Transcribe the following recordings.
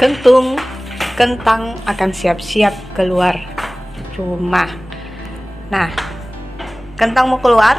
kentung. Kentang akan siap-siap keluar rumah. Nah kentang mau keluar?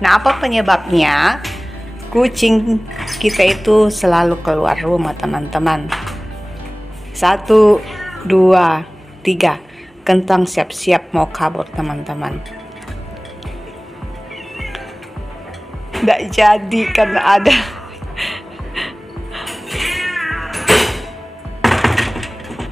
Nah apa penyebabnya? Kucing kita itu selalu keluar rumah teman-teman. Satu dua tiga. Kentang siap-siap mau kabur teman-teman. Tidak jadi karena ada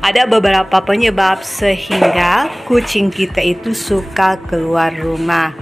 ada beberapa penyebab sehingga kucing kita itu suka keluar rumah.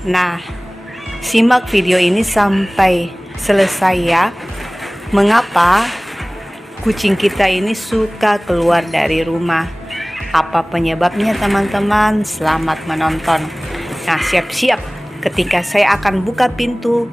Nah, simak video ini sampai selesai ya. Mengapa kucing kita ini suka keluar dari rumah? Apa penyebabnya teman-teman? Selamat menonton. Nah, siap-siap ketika saya akan buka pintu,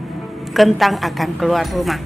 kentang akan keluar rumah.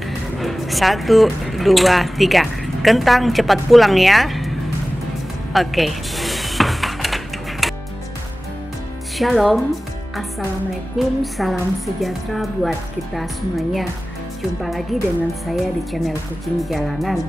Satu, dua, tiga. Kentang cepat pulang ya. Oke. Okay. Shalom, Assalamualaikum, salam sejahtera buat kita semuanya. Jumpa lagi dengan saya di channel Kucing Jalanan.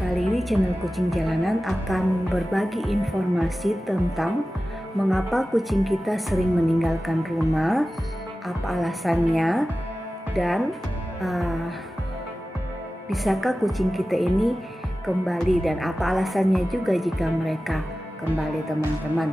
Kali ini channel Kucing Jalanan akan berbagi informasi tentang mengapa kucing kita sering meninggalkan rumah, apa alasannya, dan uh, bisakah kucing kita ini kembali dan apa alasannya juga jika mereka kembali teman-teman.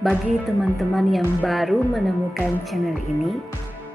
Bagi teman-teman yang baru menemukan channel ini,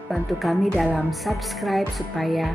bantu kami dalam subscribe supaya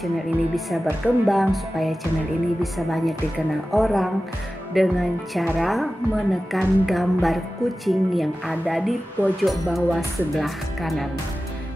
channel ini bisa berkembang, supaya channel ini bisa banyak dikenal orang dengan cara menekan gambar kucing yang ada di pojok bawah sebelah kanan.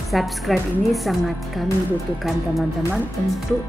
Subscribe ini sangat kami butuhkan teman-teman untuk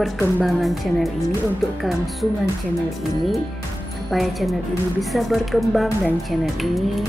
perkembangan channel ini, untuk kelangsungan channel ini, supaya channel ini bisa berkembang dan channel ini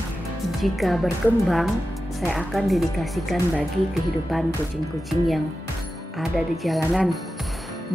jika berkembang saya akan dedikasikan bagi kehidupan kucing-kucing yang ada di jalanan.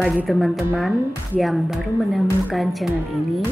Bagi teman-teman yang baru menemukan channel ini,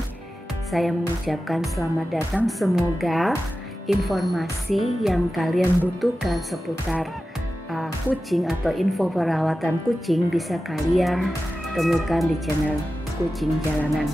saya mengucapkan selamat datang. Semoga informasi yang kalian butuhkan seputar uh, kucing atau info perawatan kucing bisa kalian temukan di channel Kucing Jalanan.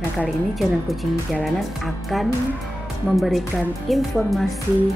Nah, kali ini channel Kucing Jalanan akan memberikan informasi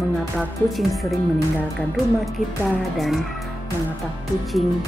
mengapa kucing sering meninggalkan rumah kita dan mengapa kucing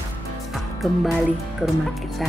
kembali ke rumah kita.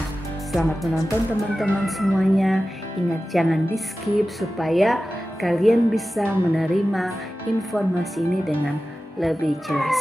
Selamat menonton teman-teman semuanya. Ingat jangan di skip supaya kalian bisa menerima informasi ini dengan lebih jelas.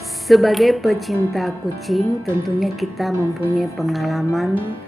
Sebagai pecinta kucing, tentunya kita mempunyai pengalaman.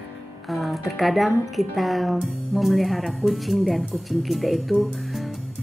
Uh, terkadang kita memelihara kucing dan kucing kita itu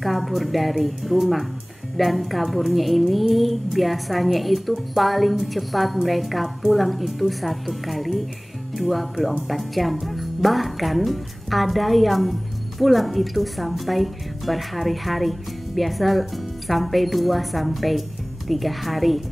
kabur dari rumah dan kaburnya ini biasanya itu paling cepat mereka pulang itu satu kali 24 jam bahkan ada yang pulang itu sampai berhari-hari. Biasa sampai 2 sampai 3 hari.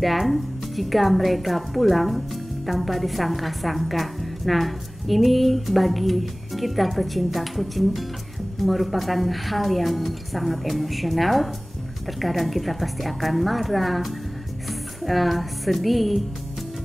Dan jika mereka pulang tanpa disangka-sangka. Nah ini bagi kita pecinta kucing merupakan hal yang sangat emosional. Terkadang kita pasti akan marah uh, sedih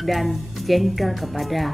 dan jengkel kepada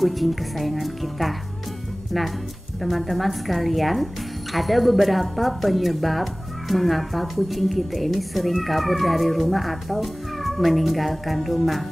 kucing kesayangan kita. Nah Teman-teman sekalian, ada beberapa penyebab mengapa kucing kita ini sering kabur dari rumah atau meninggalkan rumah.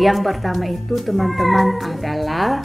Yang pertama itu teman-teman adalah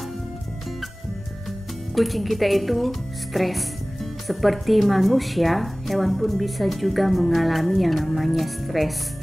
kucing kita itu stres. Seperti manusia, hewan pun bisa juga mengalami yang namanya stres.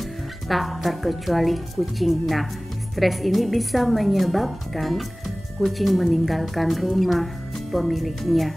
Tak terkecuali kucing. Nah, stres ini bisa menyebabkan kucing meninggalkan rumah, pemiliknya.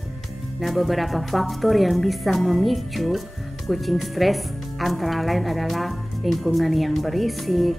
Nah, beberapa faktor yang bisa memicu kucing stres antara lain adalah lingkungan yang berisik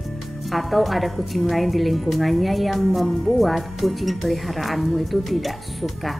atau ada kucing lain di lingkungannya yang membuat kucing peliharaanmu itu tidak suka.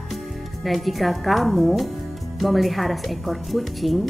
Nah, jika kamu memelihara seekor kucing,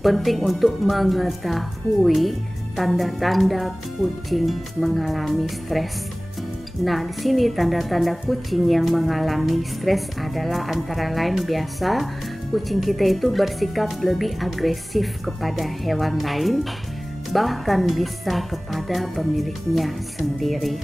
penting untuk mengetahui tanda-tanda kucing mengalami stres Nah, di sini tanda-tanda kucing yang mengalami stres adalah antara lain biasa kucing kita itu bersikap lebih agresif kepada hewan lain, bahkan bisa kepada pemiliknya sendiri.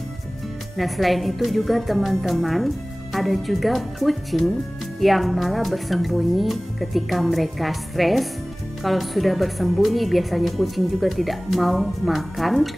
Nah, selain itu juga teman-teman, ada juga kucing yang malah bersembunyi ketika mereka stres. Kalau sudah bersembunyi, biasanya kucing juga tidak mau makan.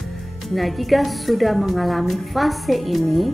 Nah, jika sudah mengalami fase ini,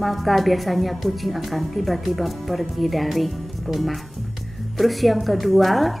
maka biasanya kucing akan tiba-tiba pergi dari rumah. Terus yang kedua,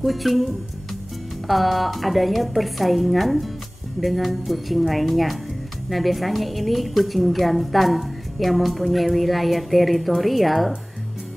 kucing uh, adanya persaingan dengan kucing lainnya. Nah, biasanya ini kucing jantan yang mempunyai wilayah teritorial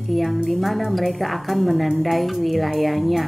yang di mana mereka akan menandai wilayahnya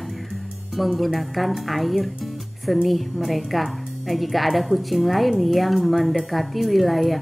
menggunakan air seni mereka. Nah, jika ada kucing lain yang mendekati wilayah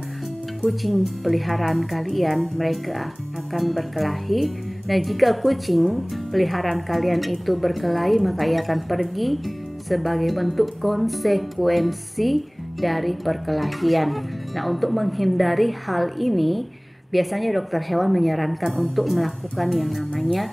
kucing peliharaan kalian, mereka akan berkelahi. Nah, jika kucing peliharaan kalian itu berkelahi, maka ia akan pergi sebagai bentuk konsekuensi dari perkelahian. Nah, untuk menghindari hal ini, biasanya dokter hewan menyarankan untuk melakukan yang namanya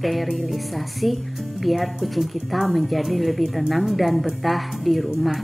sterilisasi biar kucing kita menjadi lebih tenang dan betah di rumah.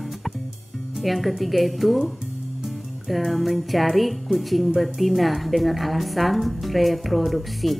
Yang ketiga itu e, mencari kucing betina dengan alasan reproduksi.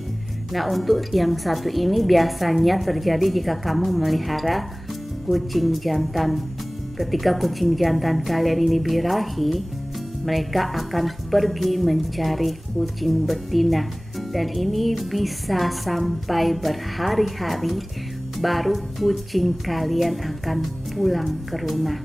Nah, untuk yang satu ini biasanya terjadi jika kamu melihara kucing jantan Ketika kucing jantan kalian ini birahi, mereka akan pergi mencari kucing betina dan ini bisa sampai berhari-hari baru kucing kalian akan pulang ke rumah.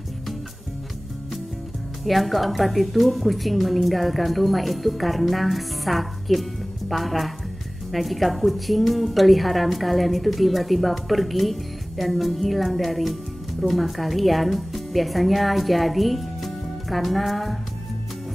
Yang keempat itu kucing meninggalkan rumah itu karena sakit parah. Nah, jika kucing peliharaan kalian itu tiba-tiba pergi dan menghilang dari rumah kalian, biasanya jadi karena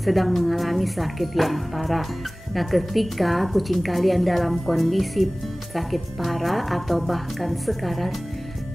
sedang mengalami sakit yang parah. Nah, ketika kucing kalian dalam kondisi sakit parah atau bahkan sekarat,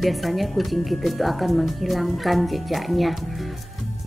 biasanya kucing kita itu akan menghilangkan jejaknya.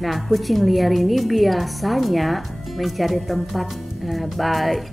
Nah, kucing liar ini biasanya mencari tempat uh,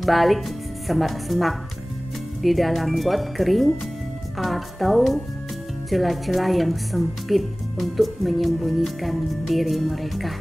balik semak-semak di dalam got kering atau celah-celah yang sempit untuk menyembunyikan diri mereka.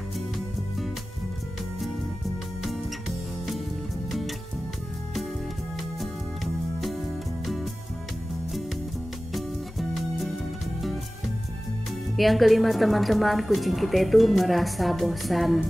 Yang kelima teman-teman, kucing kita itu merasa bosan.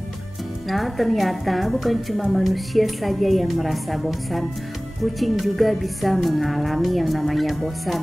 Nah, ternyata bukan cuma manusia saja yang merasa bosan. Kucing juga bisa mengalami yang namanya bosan.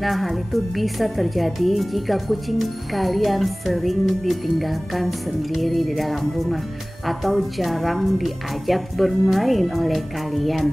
Nah, hal itu bisa terjadi jika kucing kalian sering ditinggalkan sendiri di dalam rumah atau jarang diajak bermain oleh kalian.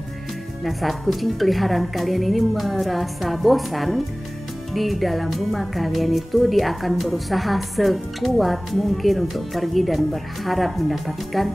Nah, saat kucing peliharaan kalian ini merasa bosan di dalam rumah kalian itu dia akan berusaha sekuat mungkin untuk pergi dan berharap mendapatkan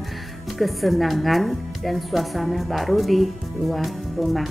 kesenangan dan suasana baru di luar rumah.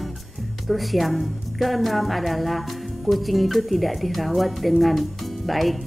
Terus yang keenam adalah kucing itu tidak dirawat dengan baik.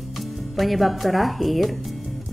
Penyebab terakhir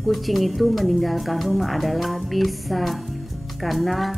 kucing itu meninggalkan rumah adalah bisa karena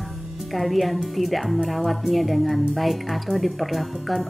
kalian tidak merawatnya dengan baik atau diperlakukan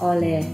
oleh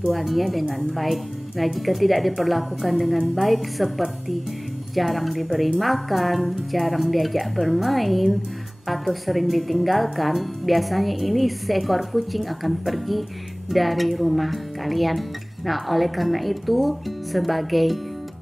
tuannya dengan baik. Nah, jika tidak diperlakukan dengan baik seperti jarang diberi makan, jarang diajak bermain, atau sering ditinggalkan, biasanya ini seekor kucing akan pergi dari rumah kalian. Nah, oleh karena itu, sebagai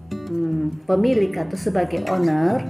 hmm, pemilik atau sebagai owner,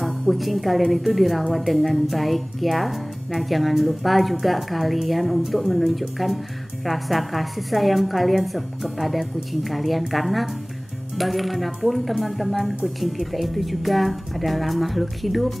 uh, kucing kalian itu dirawat dengan baik ya. Nah, jangan lupa juga kalian untuk menunjukkan rasa kasih sayang kalian kepada kucing kalian karena bagaimanapun teman-teman kucing kita itu juga adalah makhluk hidup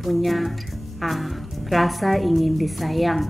punya uh, rasa ingin disayang.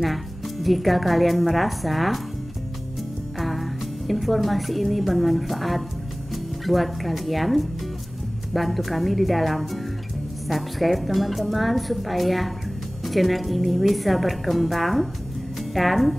Nah, jika kalian merasa uh, informasi ini bermanfaat buat kalian, bantu kami di dalam subscribe teman-teman supaya channel ini bisa berkembang dan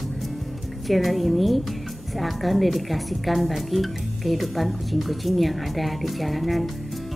channel ini saya akan dedikasikan bagi kehidupan kucing-kucing yang ada di jalanan.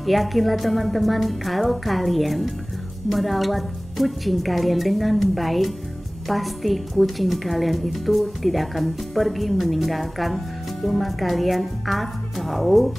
Yakinlah teman-teman kalau kalian merawat kucing kalian dengan baik, pasti kucing kalian itu tidak akan pergi meninggalkan rumah kalian atau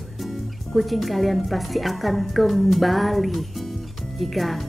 kucing kalian pasti akan kembali jika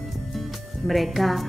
mereka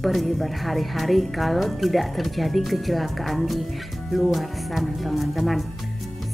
pergi berhari-hari kalau tidak terjadi kecelakaan di luar sana teman-teman.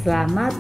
Selamat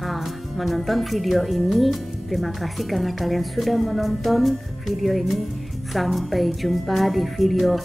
uh, menonton video ini. Terima kasih karena kalian sudah menonton video ini. Sampai jumpa di video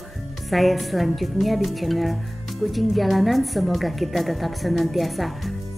saya selanjutnya di channel kucing jalanan. Semoga kita tetap senantiasa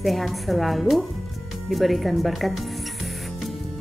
sehat selalu. Diberikan berkat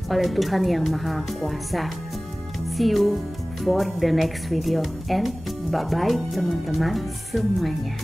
oleh Tuhan yang Maha Kuasa. See you for the next video. And bye bye teman-teman semuanya